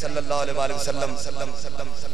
صلی اللہ علیہ وسلم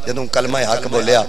جدوں کلمہ حق بولیا،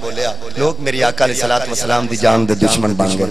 لوگ میری آقا علیہ الصلوۃ والسلام دی جان دے دشمن بن گئے۔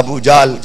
ابو جال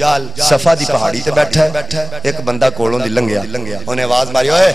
صفا دی پہاڑی تے بیٹھا ہے۔ ایک بندہ کولوں دی لنگیا۔ اونے آواز ماری، اوئے،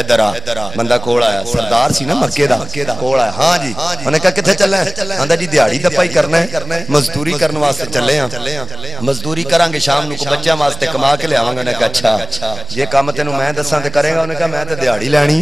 ادھر آ۔ بندہ کول آیا۔ سردار سی نا مکے دا۔ کول آیا۔ ہاں جی۔ اونے کہا کتے چلے ہیں آندا جی دیہاڑی دپائی کرنا ہے۔ مزدوری کرن واسطے چلے ہیں مزدوری کران گے شام نو کو بچیاں واسطے کما کے لے آواں گے اونے کہا اچھا یہ کام تینوں میں دساں تے کرے گا اونے کہا، میں تے دیہاڑی لینی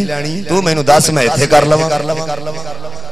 تو مینوں دس میں ایتھے کر لواں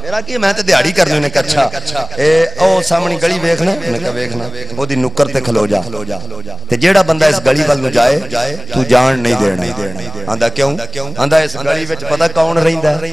میرا کی میں تے دیہاڑی کرنی اونے کہا اچھا اے او سامنے گلی ویکھنا اونے کہا ویکھنا او دی نکر تے کھلو جا تے جیڑا بندہ اس گلی ول نو جائے تو جان نہیں دینا آندا کیوں آندا اس گلی وچ پتہ کون رہندا ہے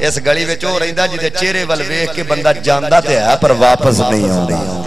اس گلی وچ او رہندا جے چہرے ول ویکھ کے بندہ جاندا تے ہے پر واپس نہیں آوندا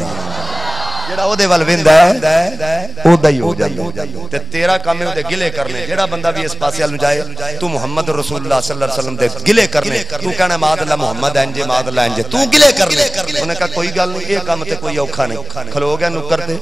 جڑا او دے ول ویندا ہے او دا ہی ہو جاندا تے تیرا کام ہے او دے گلے کرنے جڑا بندہ بھی اس پاسے ال جائے تو محمد رسول اللہ صلی اللہ علیہ وسلم دے گلے کرنے تو کہنا ماد اللہ محمد انج ماد اللہ انج تو گلے کرنے انہاں کہا کوئی گل نہیں اے کام تے کوئی اوکھا نہیں کھلو گیا نکر تے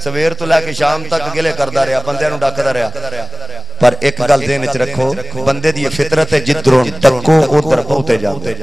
سویر تو لے کے شام تک گلے کردا رہیا بندے نو ڈکدا رہیا پر ایک گل دین وچ رکھو بندے دی فطرت ہے جدروں ٹکو ادھر پہنچے جاندے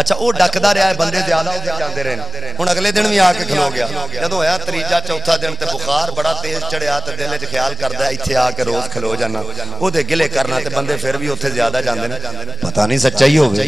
اچھا وہ ڈکدا رہا ہے، بندے زیادہ ہو جاندے رہے ہن اگلے دن بھی آ کے کھلو گیا۔ جدوں ہویا تریجا، چوتھا دن تے بخار بڑا تیز چڑھیا تے دل وچ خیال کردا ہے، ایتھے آ کے روز کھلو جانا۔ او دے گلے کرنا تے بندے پھر بھی اوتھے زیادہ جاندے نے۔ پتہ نہیں سچائی ہوے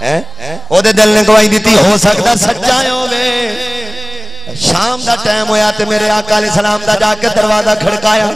ہیں؟ او دے دل نے گواہی دتی ہو سکدا سچا ہوے شام دا ٹائم ہویا تے میرے آقا علیہ السلام دا جا کے دروازہ کھڑکایا۔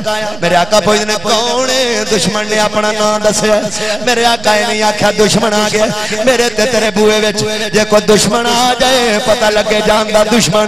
میرے آقا پوچھ نے کون دشمن نے اپنا نام دسیا۔ میرے آقا نے نہیں آکھیا دشمن آ گیا۔ میرے تے تیرے بوئے وچ جے کوئی دشمن آ جائے، پتہ لگے جان دا دشمن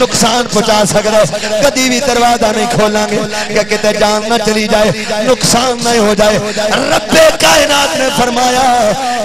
نقصان پہنچا سکدا کدی بھی دروازہ نہیں کھولاں گے کہ کتے جان نہ چلی جائے۔ نقصان نہ ہو جائے۔ رب کائنات نے فرمایا،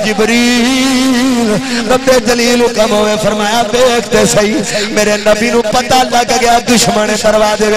جبریل، رب جلیل حکم ہوئے۔ فرمایا دیکھتے صحیح۔ میرے نبی نو پتہ لگ گیا دشمن دروازے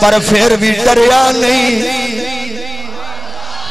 پر پھر بھی ڈریا نہیں۔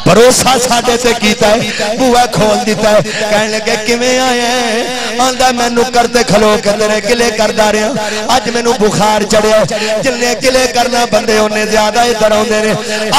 بھروسہ ساڈے تے کیتا ہے، بوئے کھول دیتا ہے۔ کہنے لگے، کیویں آئے ہیں؟ آندا میں نکر تے کھلو کے تیرے گلے کردا رہیا ہاں۔ اج مینوں بخار چڑھیا جنے گلے کرنا بندے اونے زیادہ ادھر اوندے نے۔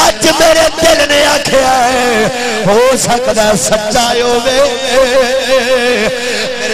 اج میرے دل نے آکھیا ہے، ہو سکدا سچا ہوے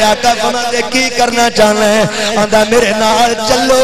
آقا فرما دے کی کرنا چاہنا ہے؟ آندا میرے نال چلو،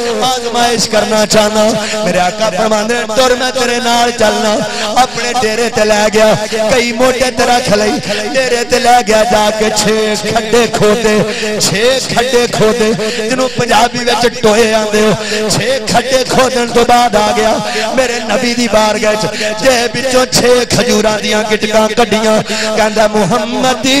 آزمائش کرنا چاہنا۔ میرے آقا فرما دے ٹر میں تیرے نال چلنا۔ اپنے ڈیرے تے لے گیا، کئی موٹے تیرا کھلئی ڈیرے تے لے گیا جا کے چھ کھڈے کھودے چھ کھڈے کھودے۔ جنوں پنجابی وچ ٹوئے آندے ہو چھ کھڈے کھودن تو بعد آ گیا۔ میرے نبی دی بارگاہ وچ، جے وچوں چھ کھجوراں دیاں گٹکاں کڈیاں۔ کہندا محمدی،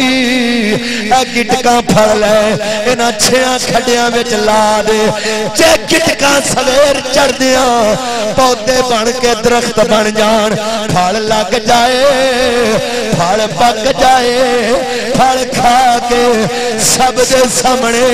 اے گٹکاں پھڑ لے انہاں چھیاں کھڈیاں وچ لا دے جے گٹکاں سویر چڑھ دیاں پودے بن کے درخت بن جان پھل لگ جائے پھل پک جائے پھل کھا کے سب دے سامنے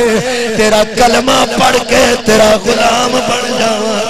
تیرا کلمہ پڑھ کے تیرا غلام بن جاواں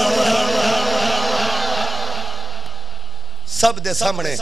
سب دے سامنے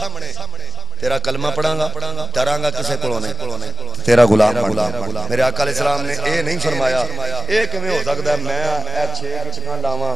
تیرا کلمہ پڑھاں گا ڈراں گا کسے کولوں نہیں تیرا غلام بن میرے آقا علیہ السلام نے اے نہیں فرمایا اے کیویں ہو سکدا ہے میں اے چھ گٹکاں لاواں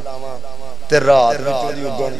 تے رات دی اگن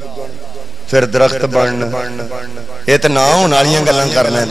پھر درخت بن اے تے نہ ہون والیاں گلاں کرنا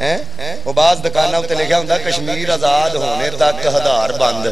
ہیں؟ وہ بعض دکاناں تے لکھیا ہوندا کشمیر آزاد ہونے تک ہدار بند۔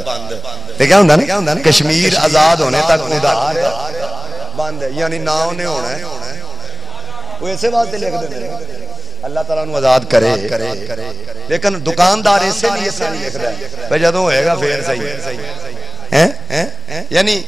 لکھیا ہوندا نا؟ کشمیر آزاد ہونے تک ہدار بند۔ یعنی نہ ہونے ہونا ہے۔ وہ ایسے واسطے لکھ دے اللہ تعالیٰ نو آزاد کرے۔ لیکن دکاندار اسے نہیں اسے نہیں لکھ رہا ہے۔ جدوں ہوئے گا، پھر صحیح یعنی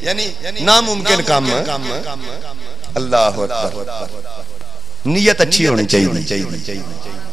ناممکن کام۔ اللہ اکبر۔ نیت اچھی ہونی چاہیے۔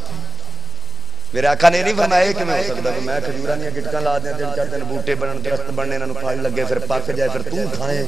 میرے آقا نے نہیں فرمایا کہ میں ہو سکتا میں کھجوراں دی گٹکاں لا دیں تین چار دن بوٹے بنن درخت بننے انہاں نو پھل لگے پھر پک جائے پھر تو کھائے۔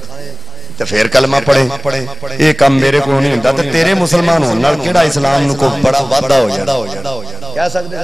تے پھر کلمہ پڑھے۔ یہ کام میرے کو نہیں ہوندا تے تیرے مسلمان ہون نال کیڑا اسلام نو کو بڑا وعدہ ہو جاتا کہہ سکدے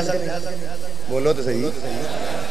بولو تے صحیح۔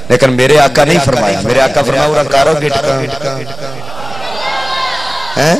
لیکن میرے آقا نہیں فرمایا۔ میرے آقا فرمایا اور کارو گٹکاں۔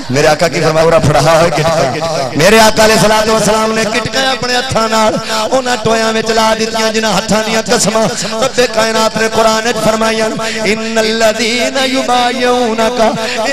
میرے آقا کی فرمایا وہ پڑھا ہوئے گٹکا میرے آقا علیہ الصلوۃ والسلام نے گٹکا اپنے ہتھاں نال انہاں ٹویاں وچ لا دتیاں جنہاں ہتھاں دیاں قسماں۔ رب کائنات نے قران وچ فرمایا ان الذين يبايعونك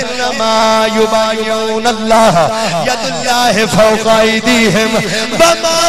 انما يبايعون الله يد الله فوق ايديهم بما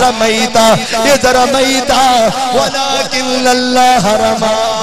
رميتا اذ رميتا ولكن الله رمى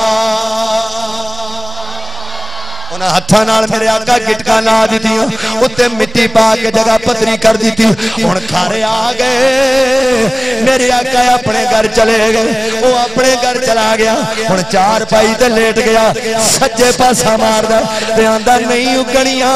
انہاں ہتھاں نال میرے آقا گٹکا لا دیتیاں اتے مٹی پا کے جگہ پتری کر دیتی ہن کھارے آ گئے میرے آقا اپنے گھر چلے گئے وہ اپنے گھر چلا گیا ہن چار پائی تے لیٹ گیا سجے پاسا ماردا تے آندا نہیں اگنیاں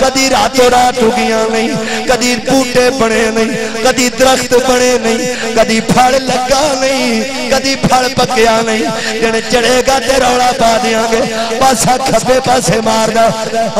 کدی راتوں رات اگیاں نہیں کدی بوٹے بنے نہیں کدی درخت بنے نہیں کدی پھل لگا نہیں کدی پھل پکیا نہیں جنے چڑھے گا تے روڑا پا دیاں گے پاسا کھبے پاسے سے مار دا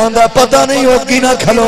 آندا پتہ نہیں ہوگی نہ کھلو۔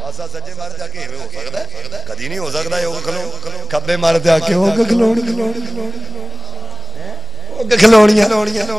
پاسا سجے مار جا کے ہو سکتا ہے؟ کدی نہیں ہو سکتا ہے کھلو۔ کھبے مار جا کے ہو کھلو۔ کھلونیاں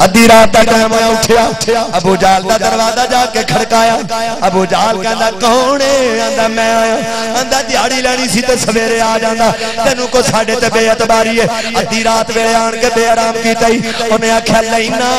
ادھی رات دا ٹائم ہویا اٹھیا ابو جال دا دروازہ جا کے کھڑکایا ابو جال کہندا کون ہے آندا میں آیا آندا دیہاڑی لینی سی تے سویرے آ جاندا تینوں کو ساڈے تے بے اعتباری ہے ادھی رات ویلے آن کے بے آرام کیتا ہی اونے آکھیا لینا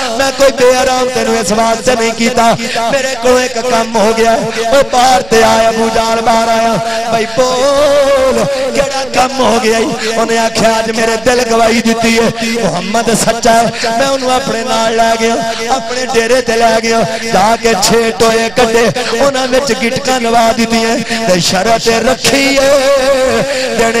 میں کوئی بے آرام تینوں اس واسطے نہیں کیتا میرے کو ایک کم ہو گیا او باہر تے آیا ابو جال باہر آیا بھائی بول کیڑا کم ہو گیا اونے آکھیا اج میرے دل گواہی دتی ہے محمد سچا ہے۔ میں انہوں اپنے نال لے گیا، اپنے ڈیرے تے لے گیا۔ جا کے چھے ٹوئے کٹے انہوں میں گٹکا نوا دیتی ہیں۔ تے شرط رکھی ہے دن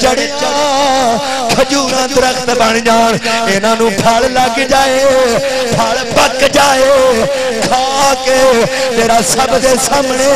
چڑھیا کھجورا درخت بن جان انہوں نو پھل لگ جائے، پھل پک جائے، کھا کے تیرا سب دے سامنے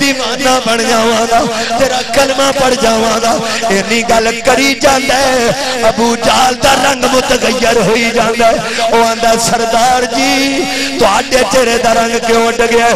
دیوانہ بن جاواں گا تیرا کلمہ پڑھ جاواں گا اینی گل کری جاندا ہے، ابو جال دا رنگ متغیر ہوئی جاندا ہے۔ او آندا، سردار جی تواڈے چہرے دا رنگ کیوں اڈ گیا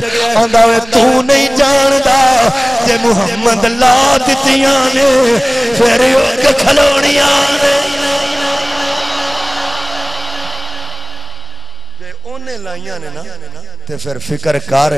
آندا وے تو نہیں جاندا تے محمد لا دتیاں نے، پھر او کھلونیاں نے اونے لائیاں نے نا تے پھر فکر کر۔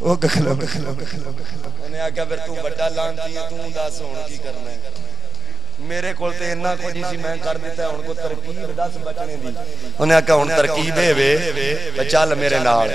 او گکھلو گکھلو گکھلو انہیں آکھا پھر تو بڑا لانتی ہے تو دس ہون کی کرنا ہے؟ میرے کول تے اتنا کچھ سی، میں کر دیتا ہے ان کو ترکیب دس بچنے دی۔ انہیں کہا ہن ترکیب ہے وے چل میرے نال۔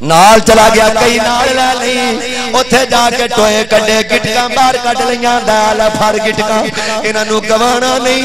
نال چلا گیا، کئی نال لے لئی اوتھے جا کے ٹوئے کڈے، گٹکاں باہر کڈ لیاں، دال پھڑ گٹکاں۔ انہاں نو گوانا نہیں،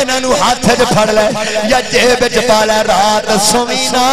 انہاں نو ہاتھ وچ پھڑ لے۔ یا جیب وچ پا لے، رات سوینا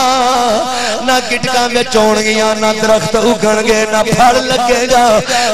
نہ گٹکاں وچ چون گیاں نہ درخت اگن گے، نہ پھڑ لگے گا۔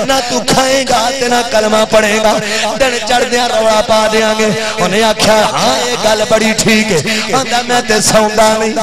نہ تو کھائے گا، تے نہ کلمہ پڑھے گا۔ دن چڑھ دیا روڑا پا دیاں گے انہیں آکھیا ہاں یہ گل بڑی ٹھیک ہے۔ آندا، میں تے سوندا نہیں۔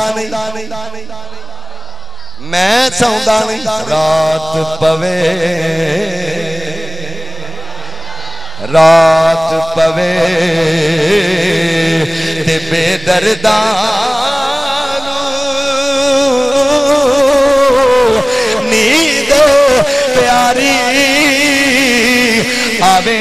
میں سوندا نہیں۔ رات پوے۔ رات پوے۔ تے بے دردان۔ نیند پیاری آوے۔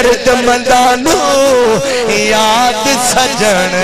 درد مندانو یاد سجن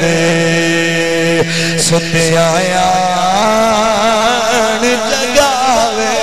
دے ستے آیا جگاوے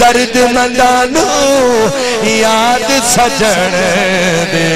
درد مندانو یاد سجن دے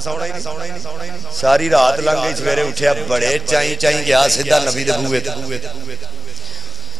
ستے آیا جگاوے ساری رات لنگ گئی سویرے اٹھیا، بڑے چائیں چائیں گیا، سیدھا نبی دے بوئے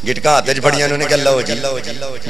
گٹکاں ہاتھ وچ پھڑیاں انہوں نے کہ اللہ ہو جی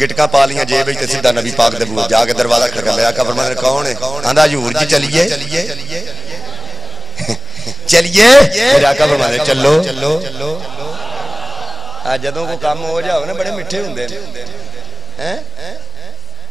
گٹکاں پا لیاں جیب وچ تے سیدھا نبی پاک دے بوئے جا کے دروازہ کھڑکا لیا کہ فرمایا کون ہے؟ آندا، حضور جی چلیے۔ چلیے۔ میرے آقا فرمایا چلو۔ جدوں کو کام ہو جاؤ نا، بڑے میٹھے ہوندے ہیں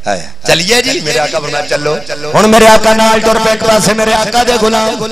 چلیے جی۔ میرے آقا فرمایا چلو۔ ہن میرے آقا نال ٹر پے پاسے میرے آقا دے غلام۔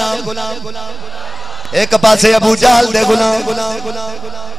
ایک پاسے ابو جہل دے غلام۔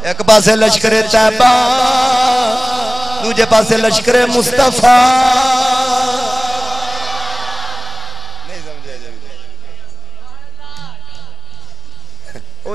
ایک پاسے لشکر طیبہ دوسرے پاسے لشکر مصطفی۔ جی۔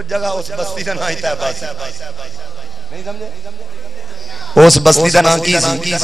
جگہ اس بستی سے نہ ہی طیبہ نہیں سمجھے؟ اس بستی دا نام کی سی؟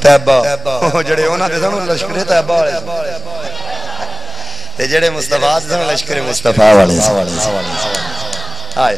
تیبہ. جڑے ہونا دے سن لشکر تیبہ والے تے جڑے مصطفیٰ دے سن لشکر مصطفیٰ والے آئے۔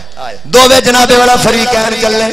دو بے جناب والا فریقین چلے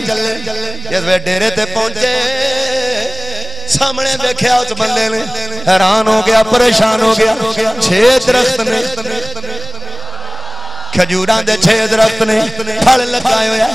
جس بے ڈیرے تے پہنچے سامنے دیکھیا اس بندے نے حیران ہو گیا پریشان ہو گیا۔ چھ درخت نے کھجوراں دے چھے درخت نے پھل لگائے ہویا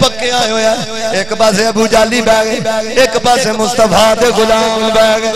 پکے آئے ہویا ایک پاسے ابو جالی بیگے ایک پاسے مصطفیٰ دے غلام بیگے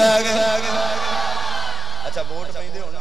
اچھا ووٹ پیندے ہونا۔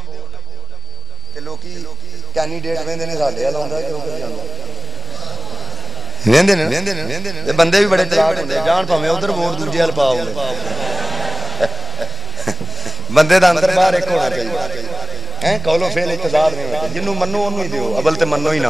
تے لوکی کینڈیڈیٹ ویندے نے ساڈے والا ہوندا کیوں کر جاندا ویندے نے؟ بندے بھی بڑے چلاک ہوندے۔ جان پاویں ادھر ووٹ دوجے ہل پاؤ بندے دا اندر باہر ایک ہونا چاہیے۔ ہیں قولو فعل اقتدار نہیں ہوتے جنوں منو انہوں ہی دیو اول تے منو ہی نہ۔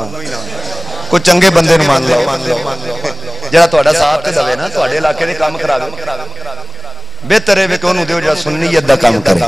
کوئی چنگے بندے نو مان لو۔ جڑا تہاڈا ساتھ تے دے نا، تہاڈے علاقے دے کام کراوے بہتر ہے کہ انہوں دیو جڑا سنیت دا کام کرے۔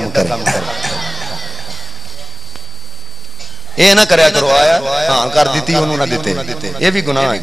اے نہ کریا کرو، آیا؟ ہاں کر دیتی، انہوں نہ دیتے۔ یہ بھی گناہ ہے۔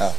ہاں،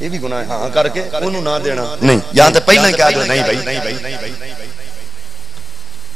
یہ بھی گناہ ہے۔ ہاں کر کے انہوں نہ دینا۔ نہیں یہاں تے پہلا ہی کہا جو نہیں بھائی۔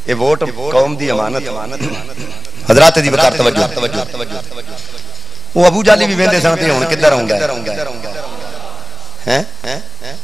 یہ ووٹ قوم دی امانت حضرات دی بکار توجہ۔ وہ ابو جالی بھی ویندے سن تے کدھر ہوں گے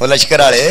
وہ لشکر والے۔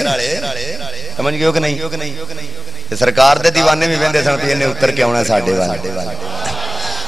سمجھ گئے ہو کہ نہیں؟ سرکار دے دیوانے بھی ویندے سن تے انہیں اتر کے آونا ساڈے وال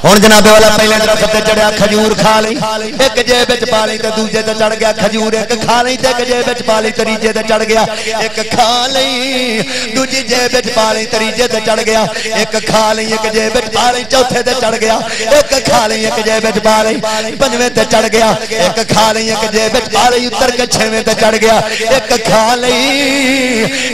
ہوں جناب والا پہلے درخت چڑھیا، کھجور کھا لئی۔ ایک جیب وچ پا تے دوجے تے چڑھ گیا، کھجور ایک کھا لئی تے ایک جیب وچ پا لئی، تریجے تے چڑھ گیا۔ ایک کھا لئی، دوجی جیب وچ پا لئی، تریجے تے چڑھ گیا۔ ایک کھا لئی، ایک جیب وچ پا چوتھے تے چڑھ گیا۔ ایک کھا لئی، ایک جیب وچ پا لئی تے چڑھ گیا۔ ایک کھا لئی، ایک جیب وچ پا اتر کے چھویں تے چڑھ گیا۔ ایک کھا لئی،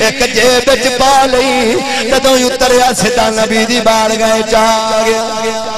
ایک جیب وچ پا لئی تے تو اتریا، سیدھا نبی دی بارگاہ چا گیا۔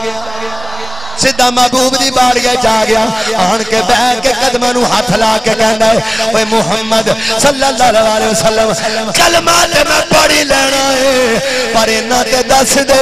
سیدھا محبوب دی باڑیے جا گیا آن کے بیٹھ کے قدموں ہاتھ لا کے کہندا ہے اوے محمد صلی اللہ علیہ وسلم کلمہ تے میں پڑھی لینا ہے پر انہاں تے دس دے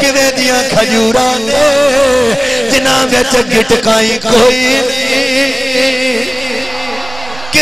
کیویں دیاں کھجوراں نے جنہاں وچ گٹکائی کوئی نہیں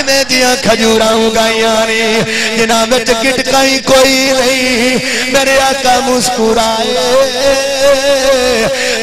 کیویں دیاں کھجوراں اگائیاں نے۔ جنہاں وچ کٹکائی کوئی نہیں۔ میرے آقا مسکرائے۔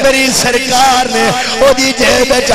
میری سرکار نے او دی جیب وچ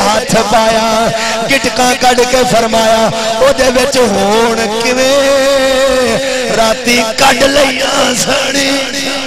پایا کٹکاں کڈ کے فرمایا او دے وچ ہون کیویں؟ راتی کڈ لیا سڑی